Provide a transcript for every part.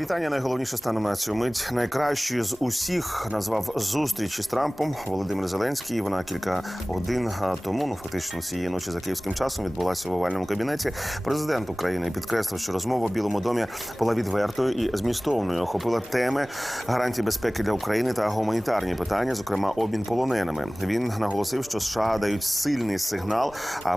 Вітання найголовніше станом на цю мить. Найкращою з усіх назвав зустріч із Трампом Володимир Зеленський. Вона кілька годин тому, ну фактично цієї ночі за київським часом, відбулася в овальному кабінеті. Президент України підкреслив, що розмова в Білому домі була відвертою і змістовною. Охопила теми гарантій безпеки для України та гуманітарні питання, зокрема обмін полоненими. Він наголосив, що США дають сильний сигнал, а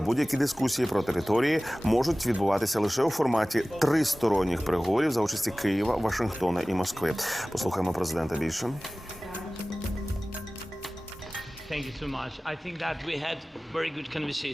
будь-які дискусії про території можуть відбуватися лише у форматі тристоронніх переговорів за участі Києва, Вашингтона і Москви. Послухаємо президента більше.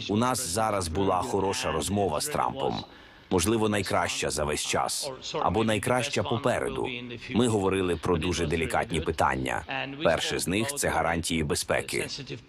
У нас зараз була хороша розмова з Трампом. Можливо, найкраща за весь час або найкраща попереду. Ми говорили про дуже делікатні питання. Перше з них це гарантії безпеки.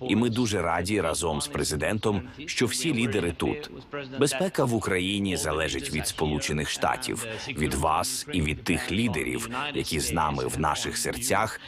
І ми дуже раді разом з президентом, що всі лідери тут. Безпека в Україні залежить від Сполучених Штатів, від вас і від тих лідерів, які з нами в наших серцях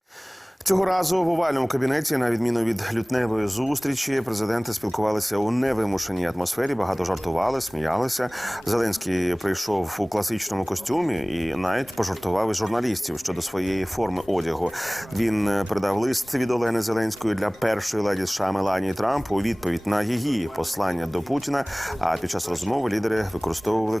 Цього разу в овальному кабінеті, на відміну від лютневої зустрічі, президенти спілкувалися у невимушеній атмосфері. Багато жартували, сміялися. Зеленський прийшов у класичному костюмі і навіть пожартував із журналістів щодо своєї форми одягу. Він е, передав лист від Олени Зеленської для першої леді США Меланії Трамп у відповідь на її послання до Путіна. А під час розмови лідери використовували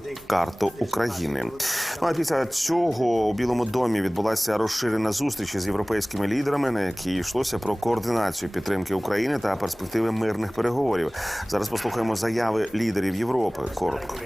карту України. Ну а після цього у Білому домі відбулася розширена зустріч із європейськими лідерами, на якій йшлося про координацію підтримки України та перспективи мирних переговорів. Зараз послухаємо заяви лідерів Європи. Коротко.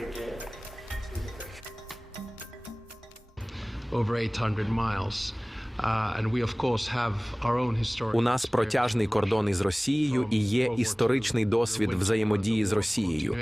over 800 miles. Uh, and we, of course, have our own historic У нас протяжний кордон із Росією і є історичний досвід взаємодії з Росією.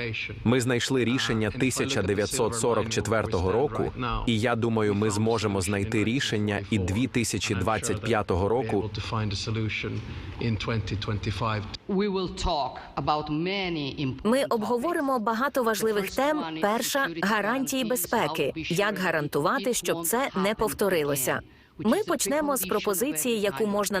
Ми знайшли рішення 1944 року, і я думаю, ми зможемо знайти рішення і 2025 року. able to find a solution in 2025. We will talk about many important Ми обговоримо багато важливих тем. Перша гарантії безпеки. Як гарантувати, щоб це не повторилося? Ми почнемо з пропозиції, яку можна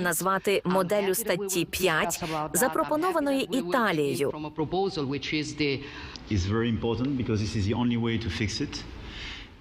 назвати моделлю статті 5, запропонованої Італією.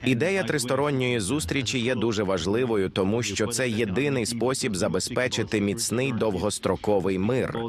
Ідея тристоронньої зустрічі є дуже важливою, тому що це єдиний спосіб забезпечити міцний довгостроковий мир.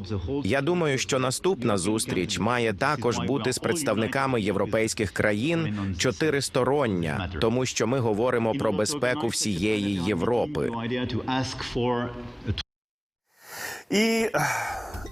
Я думаю, що наступна зустріч має також бути з представниками європейських країн чотиристороння, тому що ми говоримо про безпеку всієї Європи. І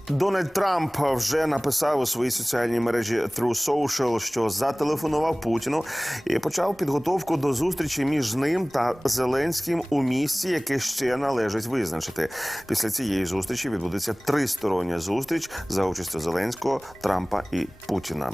Дональд Трамп вже написав у своїй соціальній мережі True Social, що зателефонував Путіну і почав підготовку до зустрічі між ним та Зеленським у місці, яке ще належить визначити. Після цієї зустрічі відбудеться тристороння зустріч за участю Зеленського, Трампа і Путіна.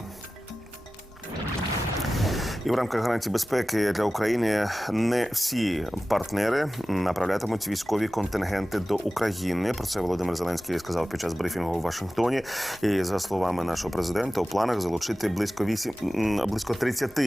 І в рамках гарантій безпеки для України не всі партнери направлятимуть військові контингенти до України. Про це Володимир Зеленський сказав під час брифінгу в Вашингтоні. І за словами нашого президента, у планах залучити близько 8, близько 30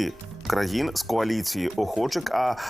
країн з коаліції охочих,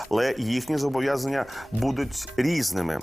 але їхні зобов'язання будуть різними.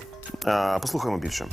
Послухаємо більше.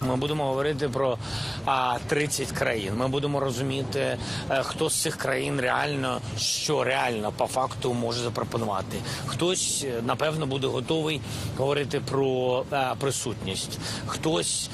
Ми будемо говорити про а, 30 країн. Ми будемо розуміти, е, хто з цих країн реально що реально по факту може запропонувати. Хтось е, напевно буде готовий говорити про е, присутність, хтось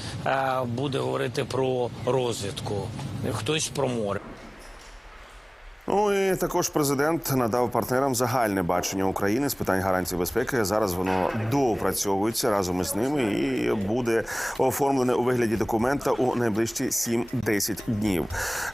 буде говорити про розвідку, хтось про море. Також президент надав партнерам загальне бачення України з питань гарантій безпеки. Зараз воно доопрацьовується разом із ними і буде оформлене у вигляді документа у найближчі 7-10 днів.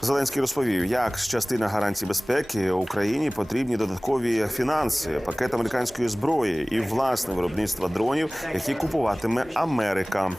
Зеленський розповів, як з частина гарантій безпеки Україні потрібні додаткові фінанси, пакет американської зброї і власне виробництво дронів, які купуватиме Америка.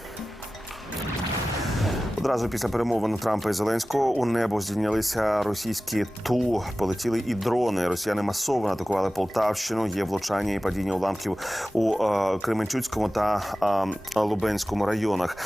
Одразу після перемовин Трампа і Зеленського у небо здійнялися російські ту. Полетіли і дрони. Росіяни масово атакували Полтавщину. Є влучання і падіння уламків у е, Кременчуцькому та е, Лубенському районах.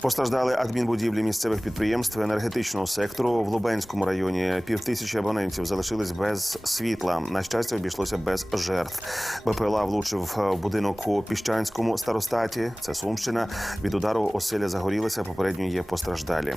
Постраждали адмінбудівлі місцевих підприємств енергетичного сектору. В Лубенському районі півтисячі абонентів залишились без світла. На щастя, обійшлося без жертв. БПЛА влучив будинок у Піщанському старостаті. Це Сумщина. Від удару оселя загорілася. Попередньо є постраждалі.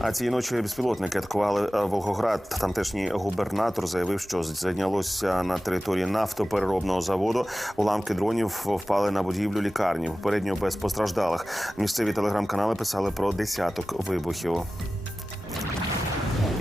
А цієї ночі безпілотники атакували е, Волгоград. Тамтешній губернатор заявив, що зайнялося на території нафтопереробного заводу. Уламки дронів впали на будівлю лікарні. Попередньо без постраждалих. Місцеві телеграм-канали писали про десяток вибухів.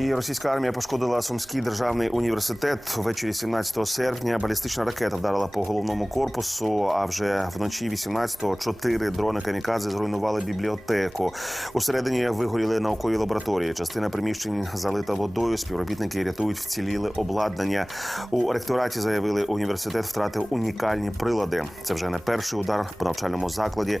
І російська армія пошкодила Сумський державний університет. Ввечері 17 серпня балістична ракета вдарила по головному корпусу. А вже вночі 18-го чотири дрони камікадзе зруйнували бібліотеку. Усередині вигоріли наукові лабораторії. Частина приміщень залита водою. Співробітники рятують вціліле обладнання. У ректораті заявили, університет втратив унікальні прилади. Це вже не перший удар по навчальному закладі.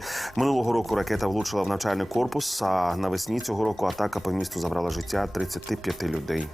Минулого року ракета влучила в навчальний корпус. А навесні цього року атака по місту забрала життя 35 людей.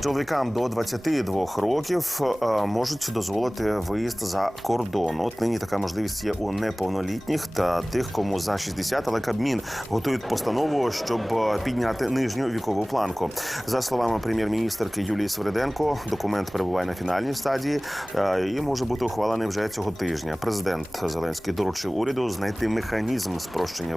Чоловікам до 22 років е, можуть дозволити виїзд за кордон. От нині така можливість є у неповнолітніх та тих, кому за 60, але Кабмін готують постанову, щоб е, підняти нижню вікову планку. За словами прем'єр-міністерки Юлії Свириденко, документ перебуває на фінальній стадії е, і може бути ухвалений вже цього тижня. Президент Зеленський доручив уряду знайти механізм спрощення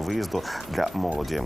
виїзду для молоді.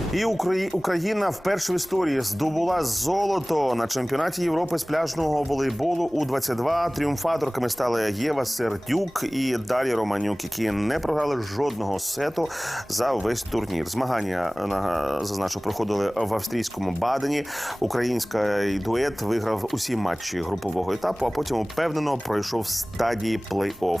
І Украї- Україна вперше в історії здобула золото на чемпіонаті Європи з пляжного волейболу у 22 Тріумфаторками стали Єва Сердюк і Дар'я Романюк, які не програли жодного сету за весь турнір. Змагання на- зазначу проходили в австрійському Бадені. Український дует виграв усі матчі групового етапу, а потім упевнено пройшов стадії плей-офф.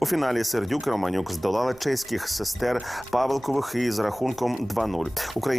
У фіналі Сердюк і Романюк здолали чеських сестер Павелкових і з рахунком 2-0.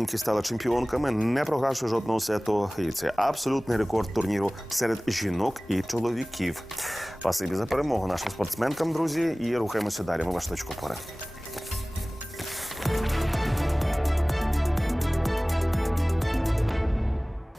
Українки стали чемпіонками, не програвши жодного сету. І це абсолютний рекорд турніру серед жінок і чоловіків. Спасибі за перемогу нашим спортсменкам, друзі. І рухаємося далі. Ми ваш точку пори.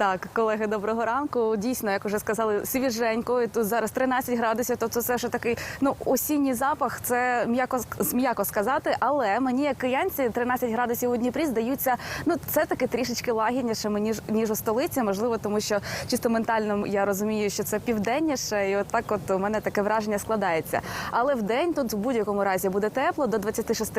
Так, колеги, доброго ранку. Дійсно, як вже сказали, свіженько. І тут зараз 13 градусів. Тобто це ще такий ну осінній запах. Це м'яко м'яко сказати. Але мені, як киянці, 13 градусів у Дніпрі здаються. Ну це таки трішечки лагідніше ніж ніж у столиці. Можливо, тому що чисто ментально я розумію, що це південніше, і от от у мене таке враження складається. Але в день тут в будь-якому разі буде тепло до 26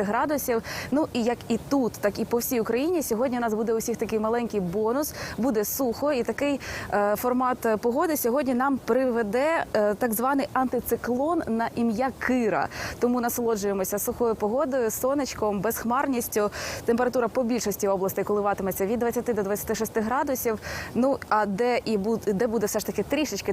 градусів. Ну і як і тут, так і по всій Україні. Сьогодні у нас буде усіх такий маленький бонус, буде сухо, і такий е, формат е, погоди сьогодні нам приведе е, так званий антициклон на ім'я Кира. Тому насолоджуємося сухою погодою, сонечком, безхмарністю. Температура по більшості областей коливатиметься від 20 до 26 градусів. Ну а де і де буде все ж таки трішечки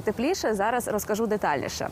тепліше, зараз розкажу детальніше.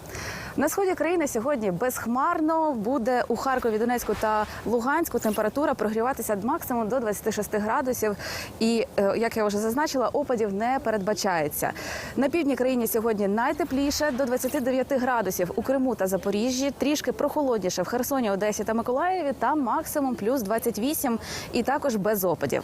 На сході країни сьогодні безхмарно буде у Харкові, Донецьку та Луганську температура прогріватися максимум до 26 градусів. І як я вже зазначила, опадів не передбачається. На півдні країни сьогодні найтепліше до 29 градусів у Криму та Запоріжжі, трішки прохолодніше в Херсоні, Одесі та Миколаєві. Там максимум плюс 28 і також без опадів.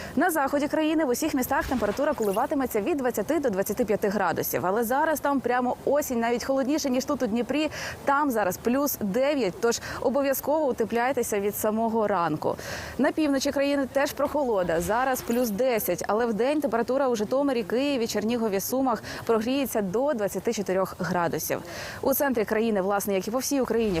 На заході країни в усіх містах температура коливатиметься від 20 до 25 градусів. Але зараз там прямо осінь, навіть холодніше ніж тут у Дніпрі. Там зараз плюс 9, Тож обов'язково утепляйтеся від самого ранку. На півночі країни теж прохолода. Зараз плюс 10, але в день температура у Житомирі, Києві, Чернігові, Сумах прогріється до 24 градусів. У центрі країни, власне, як і по всій Україні,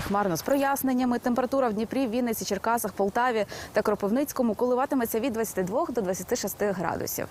хмарно з проясненнями. Температура в Дніпрі, Вінниці, Черкасах, Полтаві та Кропивницькому коливатиметься від 22 до 26 градусів.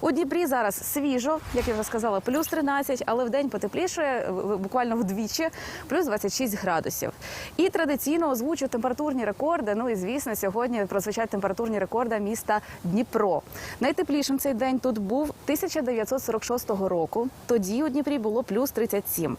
У Дніпрі зараз свіжо, як я вже сказала, плюс 13, але в день потеплішає в- буквально вдвічі, плюс 26 градусів. І традиційно озвучу температурні рекорди. Ну і звісно, сьогодні прозвучать температурні рекорди міста Дніпро. Найтеплішим цей день тут був 1946 року. Тоді у Дніпрі було плюс 37.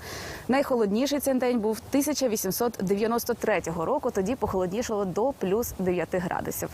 Найхолодніший цей день був 1893 року. Тоді похолоднішало до плюс 9 градусів.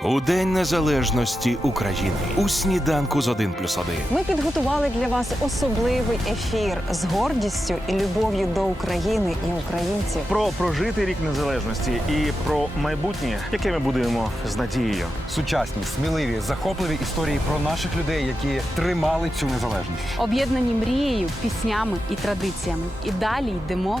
У День Незалежності України у сніданку з 1 плюс 1. Ми підготували для вас особливий ефір з гордістю і любов'ю до України і українців. Про прожитий рік незалежності і про майбутнє, яке ми будуємо з надією. Сучасні, сміливі, захопливі історії про наших людей, які тримали цю незалежність. Об'єднані мрією, піснями і традиціями. І далі йдемо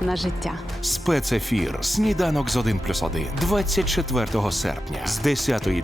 на життя. Спецефір Сніданок з 1 плюс 1 24 серпня з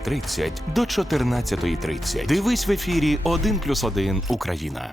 10.30 до 14.30. Дивись в ефірі 1 плюс 1 Україна.